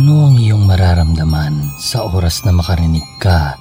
Ano ang iyong mararamdaman sa oras na makarinig ka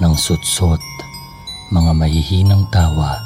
ng sutsot, mga mahihinang tawa,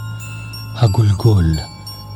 hagulgol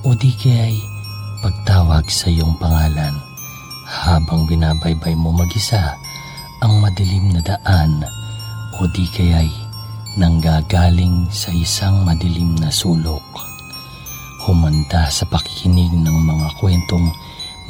o di kaya'y pagtawag sa iyong pangalan habang binabaybay mo mag-isa ang madilim na daan o di kaya'y nanggagaling sa isang madilim na sulok. Humanda sa pakikinig ng mga kwentong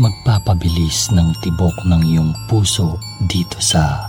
magpapabilis ng tibok ng iyong puso dito sa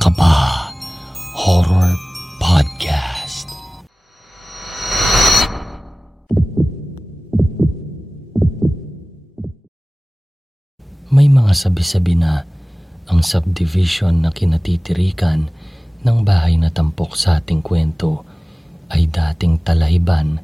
Kaba Horror Podcast. May mga sabi-sabi na ang subdivision na kinatitirikan ng bahay na tampok sa ating kwento ay dating talahiban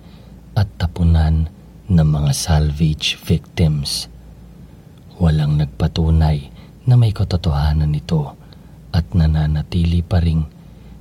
at tapunan ng mga salvage victims. Walang nagpatunay na may katotohanan nito at nananatili pa ring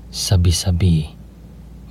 sabi-sabi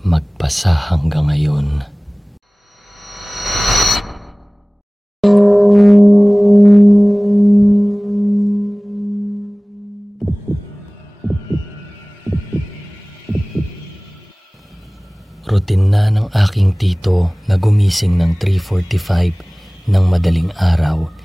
magpasa hanggang ngayon. Routine na ng aking tito na gumising ng 3.45 ng madaling araw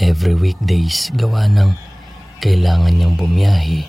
every weekdays gawa ng kailangan niyang bumiyahe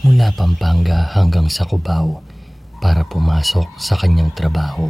mula Pampanga hanggang sa Cubao para pumasok sa kanyang trabaho.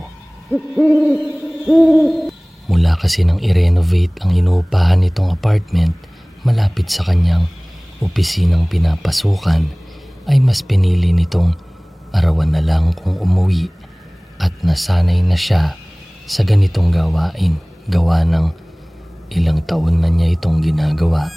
Mula kasi nang i-renovate ang inuupahan nitong apartment malapit sa kanyang opisinang pinapasukan ay mas pinili nitong arawan na lang kung umuwi at nasanay na siya sa ganitong gawain gawa ng ilang taon na niya itong ginagawa.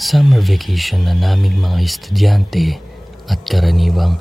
Summer vacation na naming mga estudyante at karaniwang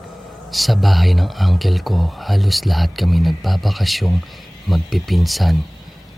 sa bahay ng uncle ko halos lahat kami nagbabakasyong magpipinsan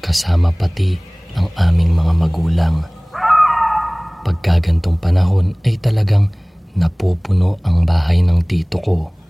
kasama pati ang aming mga magulang. Pagkagantong panahon ay talagang napupuno ang bahay ng tito ko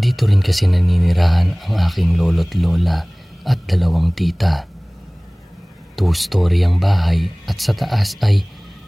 dito rin kasi naninirahan ang aking lolo't lola at dalawang tita. Two-story ang bahay at sa taas ay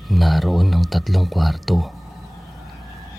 naroon ang tatlong kwarto.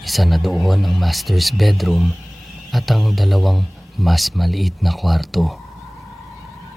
Isa na doon ang master's bedroom at ang dalawang mas maliit na kwarto.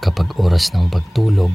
Kapag oras ng pagtulog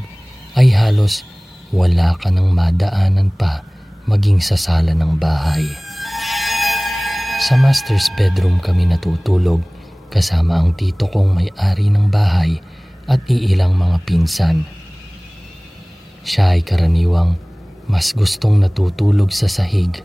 ay halos wala ka nang madaanan pa maging sa sala ng bahay. Sa master's bedroom kami natutulog kasama ang tito kong may-ari ng bahay at iilang mga pinsan. Siya ay karaniwang mas gustong natutulog sa sahig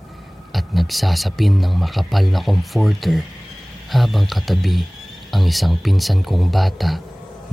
at nagsasapin ng makapal na comforter habang katabi ang isang pinsan kong bata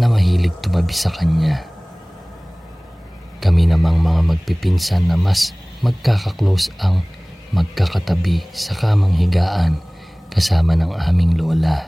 na mahilig tumabi sa kanya. Kami namang mga magpipinsan na mas magkakaklose ang magkakatabi sa kamang higaan kasama ng aming lola.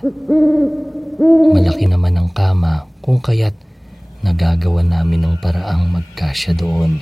Malaki naman ang kama kung kaya't nagagawa namin ng paraang magkasya doon.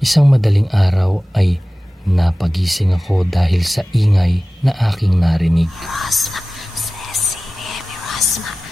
Isang madaling araw ay napagising ako dahil sa ingay na aking narinig.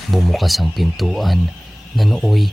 Bumukas ang pintuan na nooy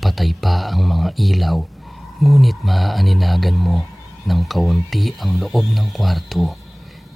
patay pa ang mga ilaw ngunit maaaninagan mo ng kaunti ang loob ng kwarto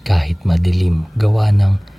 kahit madilim gawa ng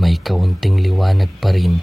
may kaunting liwanag pa rin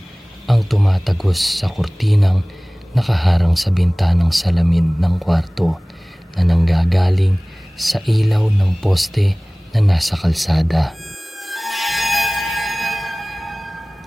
ang tumatagos sa kurtinang nakaharang sa bintanang salamin ng kwarto na nanggagaling sa ilaw ng poste na nasa kalsada.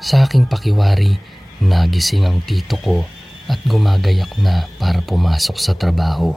Sa aking pakiwari, nagising ang tito ko at gumagayak na para pumasok sa trabaho.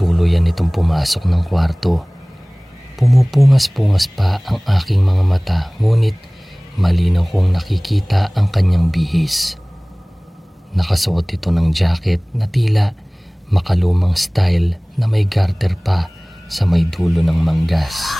Tuluyan itong pumasok ng kwarto. Pumupungas-pungas pa ang aking mga mata ngunit malinaw kong nakikita ang kanyang bihis. Nakasuot ito ng jacket na tila makalumang style na may garter pa sa may dulo ng manggas.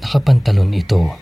Nakapantalon ito,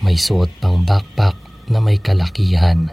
may suot pang backpack na may kalakihan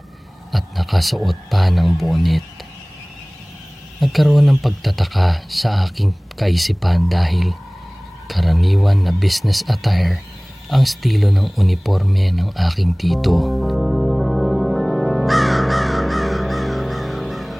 at nakasuot pa ng bonnet. Nagkaroon ng pagtataka sa aking kaisipan dahil karaniwan na business attire ang estilo ng uniforme ng aking tito.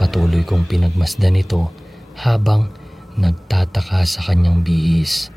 Patuloy kong pinagmasdan ito habang nagtataka sa kanyang bihis.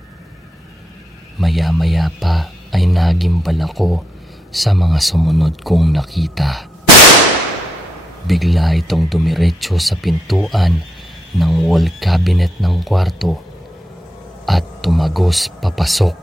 Maya-maya pa ay nagimbal ako sa mga sumunod kong nakita. Bigla itong dumiretso sa pintuan ng wall cabinet ng kwarto at tumagos papasok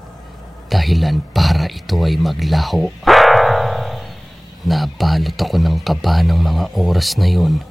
dahilan para ito ay maglaho. Nabalot ako ng kaba ng mga oras na yun.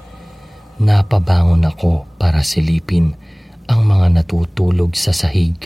Napabangon ako para silipin ang mga natutulog sa sahig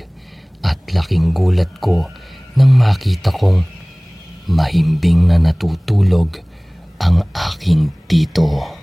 at laking gulat ko nang makita kong mahimbing na natutulog ang aking tito.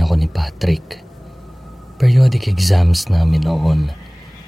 Ako ni Patrick. Periodic exams namin noon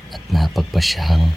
at napagpasyang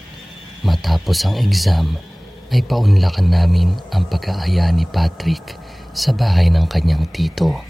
matapos ang exam ay paunlakan namin ang pag-aaya ni Patrick sa bahay ng kanyang tito.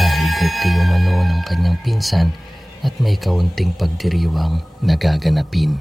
Dahil birthday umano ng kanyang pinsan at may kaunting pagdiriwang nagaganapin.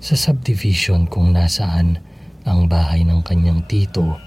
Sa subdivision kung nasaan ang bahay ng kanyang tito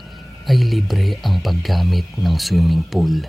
ay libre ang paggamit ng swimming pool.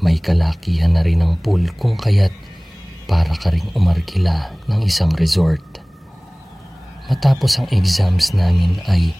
May kalakihan na rin ang pool kung kaya't para ka ring umarkila ng isang resort. Matapos ang exams namin ay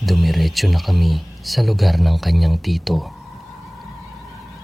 dumiretso na kami sa lugar ng kanyang tito.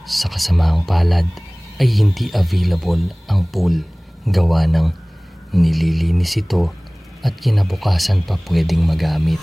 Sa kasamaang palad ay hindi available ang pool gawa ng nililinis ito at kinabukasan pa pwedeng magamit.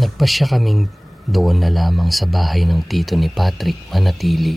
Nagpasya kaming doon na lamang sa bahay ng tito ni Patrick manatili.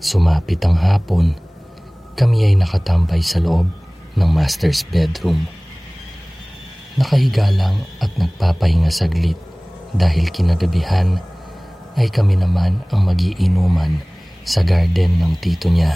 Sumapit ang hapon, kami ay nakatambay sa loob ng master's bedroom. Nakahiga lang at nagpapahinga saglit dahil kinagabihan ay kami naman ang magiinuman sa garden ng tito niya.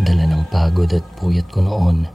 Dala ng pagod at puyat ko noon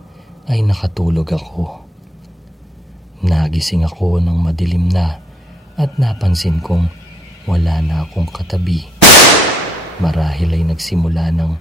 ay nakatulog ako. Nagising ako ng madilim na at napansin kong wala na akong katabi. Marahil ay nagsimula ng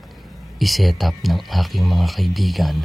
iset up ng aking mga kaibigan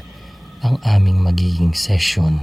ang aming magiging session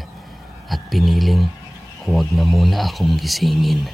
at piniling huwag na muna akong gisingin.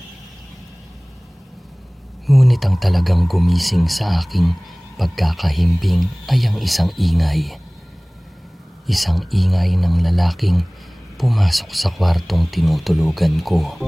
Ngunit ang talagang gumising sa aking pagkakahimbing ay ang isang ingay. Isang ingay ng lalaking pumasok sa kwartong tinutulugan ko.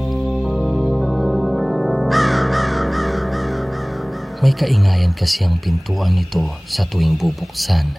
May kaingayan kasi ang pintuan nito sa tuwing bubuksan.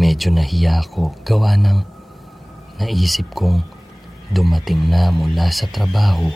Medyo nahiya ako gawa ng naisip kong dumating na mula sa trabaho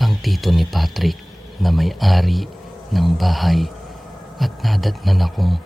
ang tito ni Patrick na may-ari ng bahay at nadatnan akong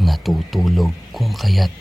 natutulog kung kaya't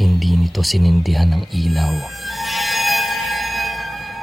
hindi nito sinindihan ng ilaw.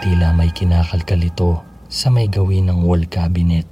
Tila may kinakalkal ito sa may gawin ng wall cabinet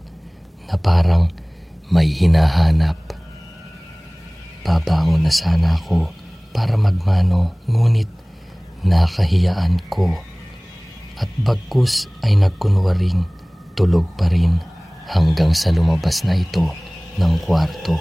na parang may hinahanap. Babangon na sana ako para magmano ngunit nakahiyaan ko at bagkus ay nagkunwaring tulog pa rin hanggang sa lumabas na ito ng kwarto.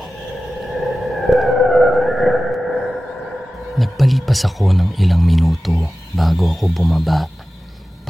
Nagpalipas ako ng ilang minuto bago ako bumaba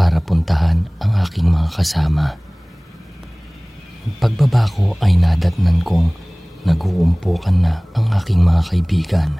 para puntahan ang aking mga kasama. Pagbaba ko ay nadatnan kong nag-uumpukan na ang aking mga kaibigan.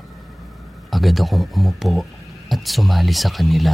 Agad akong umupo at sumali sa kanila.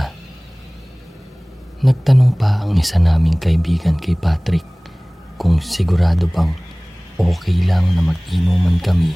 Nagtanong pa ang isa naming kaibigan kay Patrick kung sigurado bang okay lang na mag-inuman kami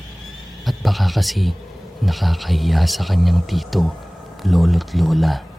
at baka kasi nakakahiya sa kanyang tito, lolo't lola.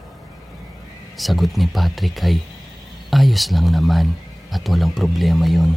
Sagot ni Patrick ay ayos lang naman at walang problema yon.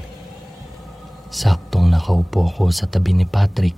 Saktong nakaupo ko sa tabi ni Patrick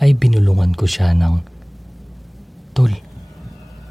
ay binulungan ko siya ng Tol,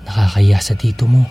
nakakahiya sa tito mo.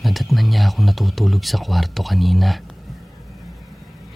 Nadatnan niya ako natutulog sa kwarto kanina.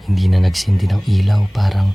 Hindi na nagsindi ng ilaw, parang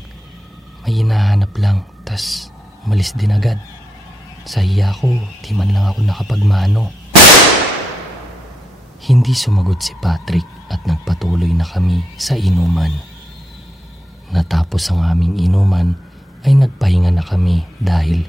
may hinahanap lang, tas umalis din agad. Sa iya ko, di man lang ako nakapagmano. Hindi sumagot si Patrick at nagpatuloy na kami sa inuman. Natapos ang aming inuman ay nagpahinga na kami dahil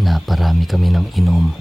naparami kami ng inom.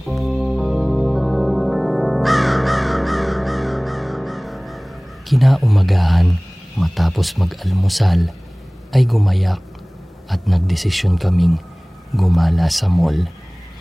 Kinaumagahan matapos mag-almusal ay gumayak at nagdesisyon kaming gumala sa mall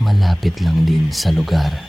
malapit lang din sa lugar.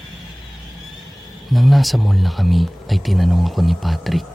Nang nasa mall na kami ay tinanong ako ni Patrick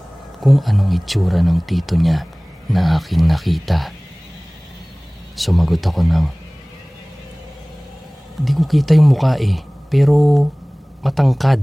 kung anong itsura ng tito niya na aking nakita. Sumagot ako ng, Di ko kita yung mukha eh, pero matangkad.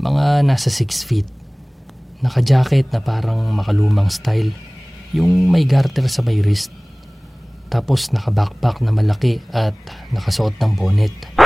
Mga nasa 6 feet. Naka-jacket na parang makalumang style. Yung may garter sa may wrist. Tapos naka-backpack na malaki at nakasuot ng bonnet.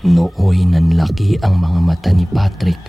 Nooy nanlaki ang mga mata ni Patrick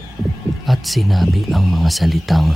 at sinabi ang mga salitang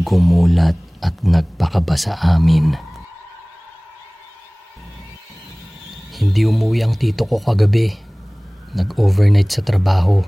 gumulat at nagpakaba sa amin. Hindi umuwi ang tito ko kagabi. Nag-overnight sa trabaho.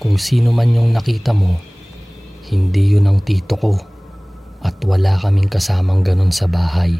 Kung sino man yung nakita mo, hindi yun ang tito ko at wala kaming kasamang ganun sa bahay.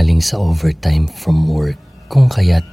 Galing sa overtime from work kung kaya't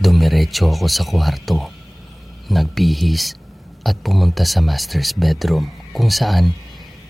dumiretso ako sa kwarto. Nagpihis at pumunta sa master's bedroom kung saan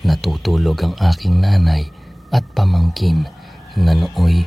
natutulog ang aking nanay at pamangkin na nooy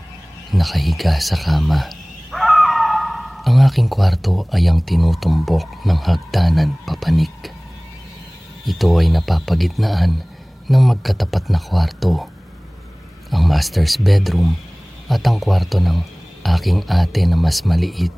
nakahiga sa kama. Ang aking kwarto ay ang tinutumbok ng hagdanan papanik. Ito ay napapagitnaan ng magkatapat na kwarto ang master's bedroom at ang kwarto ng aking ate na mas maliit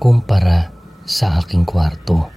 kumpara sa aking kwarto.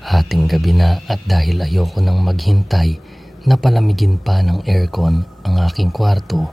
Hating gabi na at dahil ayoko nang maghintay na palamigin pa ng aircon ang aking kwarto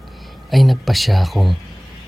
ay nagpasya akong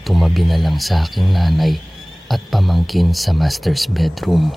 tumabi na lang sa aking nanay at pamangkin sa master's bedroom.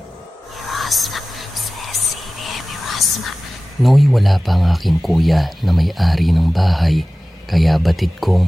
Noy wala pa ang aking kuya na may-ari ng bahay kaya batid kong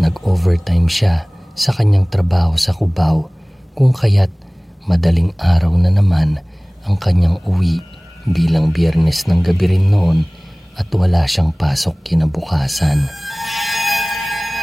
nag-overtime siya sa kanyang trabaho sa Cubao kung kaya't madaling araw na naman ang kanyang uwi bilang biyernes ng gabi rin noon at wala siyang pasok kinabukasan.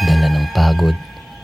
Dala ng pagod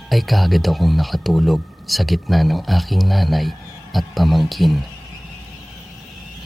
ay kagad akong nakatulog sa gitna ng aking nanay at pamangkin.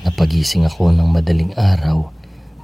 Napagising ako ng madaling araw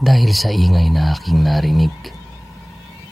dahil sa ingay na aking narinig.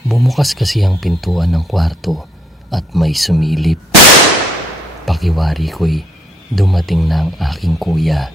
Bumukas kasi ang pintuan ng kwarto at may sumilip. Pakiwari ko'y dumating na ang aking kuya.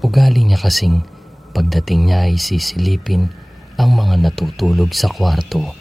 Ugali niya kasing pagdating niya ay sisilipin ang mga natutulog sa kwarto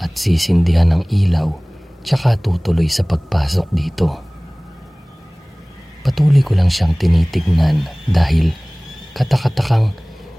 at sisindihan ng ilaw tsaka tutuloy sa pagpasok dito. Patuloy ko lang siyang tinitignan dahil katakatakang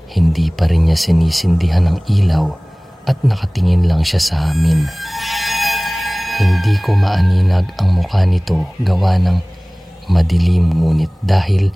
hindi pa rin niya sinisindihan ng ilaw at nakatingin lang siya sa amin. Hindi ko maaninag ang mukha nito gawa ng madilim ngunit dahil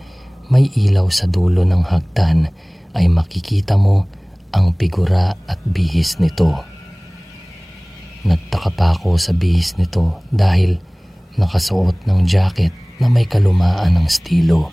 may ilaw sa dulo ng hagdan ay makikita mo ang figura at bihis nito. Nagtaka pa ako sa bihis nito dahil nakasuot ng jacket na may kalumaan ng stilo.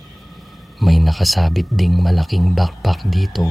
May nakasabit ding malaking backpack dito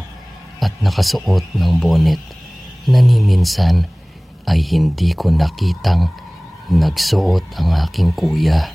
at nakasuot ng bonnet na ni minsan ay hindi ko nakitang nagsuot ang aking kuya.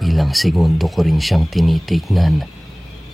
Ilang segundo ko rin siyang tinitignan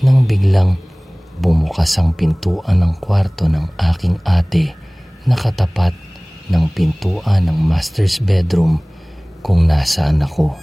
nang biglang bumukas ang pintuan ng kwarto ng aking ate na katapat ng pintuan ng master's bedroom kung nasaan ako.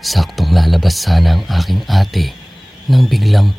Saktong lalabas sana ang aking ate nang biglang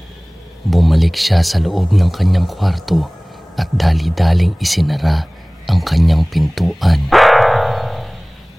bumalik siya sa loob ng kanyang kwarto at dali-daling isinara ang kanyang pintuan.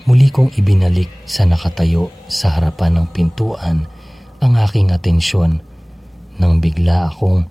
Muli kong ibinalik sa nakatayo sa harapan ng pintuan ang aking atensyon nang bigla akong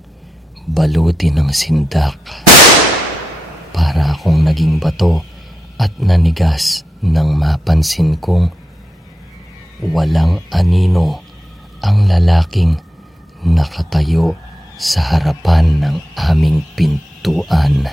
baluti ng sindak. Para akong naging bato at nanigas nang mapansin kong walang anino ang lalaking nakatayo sa harapan ng aming pintuan.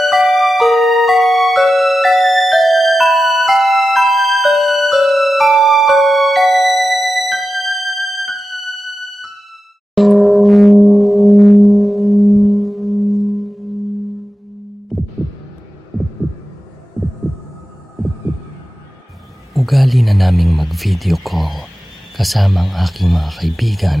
Mag-video call kasama ang aking mga kaibigan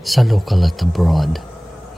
sa local at abroad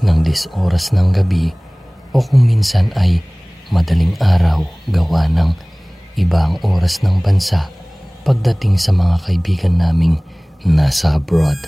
ng dis oras ng gabi o kung minsan ay madaling araw gawa ng ibang oras ng bansa pagdating sa mga kaibigan naming nasa abroad.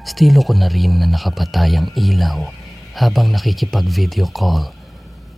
Estilo ko na rin na nakapatay ang ilaw habang nakikipag-video call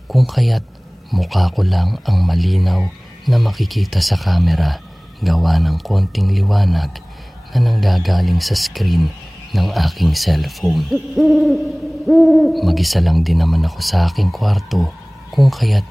kung kaya't mukha ko lang ang malinaw na makikita sa camera gawa ng konting liwanag na nanggagaling sa screen ng aking cellphone. Magisa lang din naman ako sa aking kwarto kung kaya't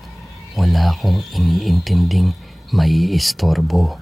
wala akong iniintinding maiistorbo.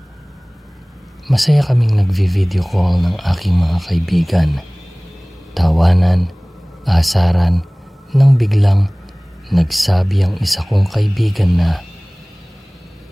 Masaya kaming nagvi-video call ng aking mga kaibigan. Tawanan, asaran, nang biglang nagsabi ang isa kong kaibigan na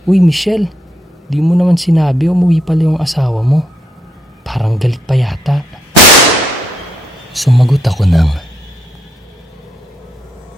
Uy Michelle, di mo naman sinabi umuwi pala yung asawa mo. Parang galit pa yata. Sumagot ako ng,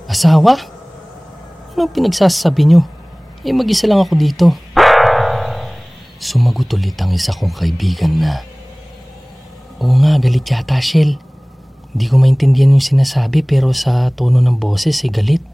Asawa? Anong pinagsasabi nyo? Eh mag-isa lang ako dito. Sumagot ulit ang isa kong kaibigan na, Oo nga, galit yata Shell. Di ko maintindihan yung sinasabi pero sa tono ng boses ay eh, galit.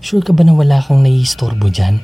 Sure ka ba na wala kang naiistorbo dyan?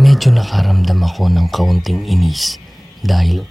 Medyo nakaramdam ako ng kaunting inis dahil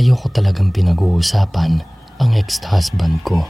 ayoko talagang pinag-uusapan ang ex-husband ko.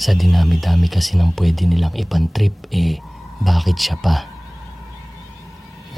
Sa dinami-dami kasi ng pwede nilang ipantrip eh bakit siya pa?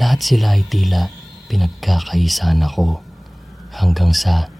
Lahat sila ay tila pinagkakaisan ako hanggang sa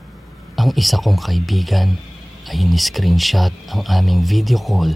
ang isa kong kaibigan ay ni-screenshot ang aming video call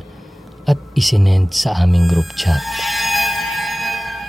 at isinend sa aming group chat.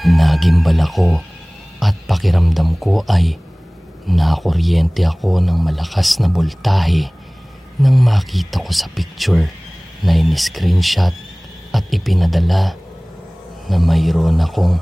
Nagimbal ako at pakiramdam ko ay nakuryente ako ng malakas na voltahe nang makita ko sa picture na in-screenshot at ipinadala na mayroon akong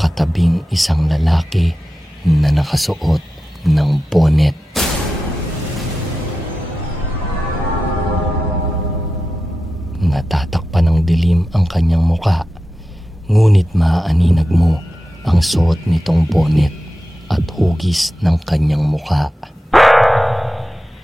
katabing isang lalaki na nakasuot ng bonnet. Natatakpan ng dilim ang kanyang muka Ngunit maaaninag mo ang suot nitong bonnet at hugis ng kanyang muka.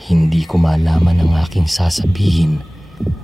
Hindi ko malaman ang aking sasabihin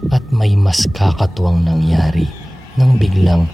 at may mas kakatuwang nangyari nang biglang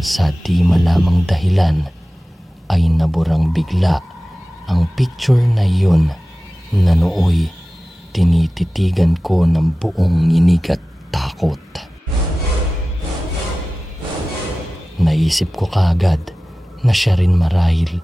sa di malamang dahilan ay naburang bigla ang picture na yun na nooy tinititigan ko ng buong inig at takot. Naisip ko kaagad na siya rin marahil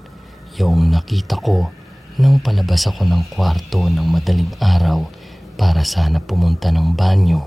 yung nakita ko nang palabas ako ng kwarto ng madaling araw para sana pumunta ng banyo.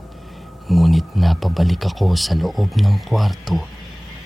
Ngunit napabalik ako sa loob ng kwarto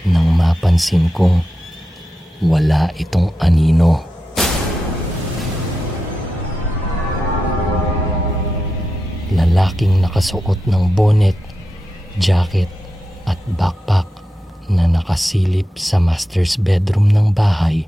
nang mapansin kong wala itong anino. Lalaking nakasuot ng bonnet, jacket at backpack na nakasilip sa master's bedroom ng bahay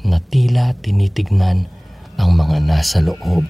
na tila tinitignan ang mga nasa loob.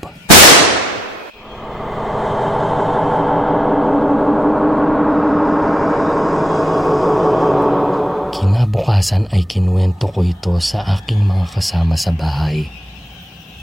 Kinabukasan ay kinuwento ko ito sa aking mga kasama sa bahay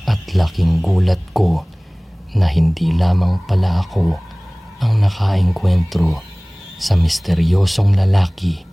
at laking gulat ko na hindi lamang pala ako ang nakaengkwentro sa misteryosong lalaki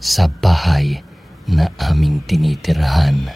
sa bahay na aming tinitirahan.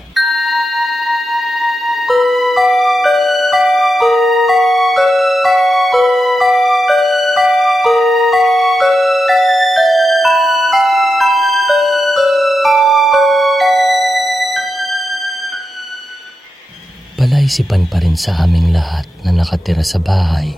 Palaisipan pa rin sa aming lahat na nakatira sa bahay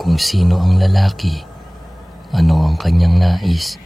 kung sino ang lalaki, ano ang kanyang nais,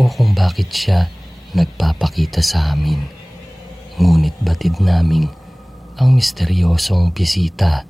o kung bakit siya nagpapakita sa amin. Ngunit batid naming ang misteryosong bisita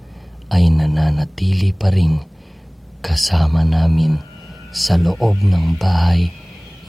ay nananatili pa rin kasama namin sa loob ng bahay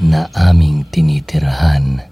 na aming tinitirahan.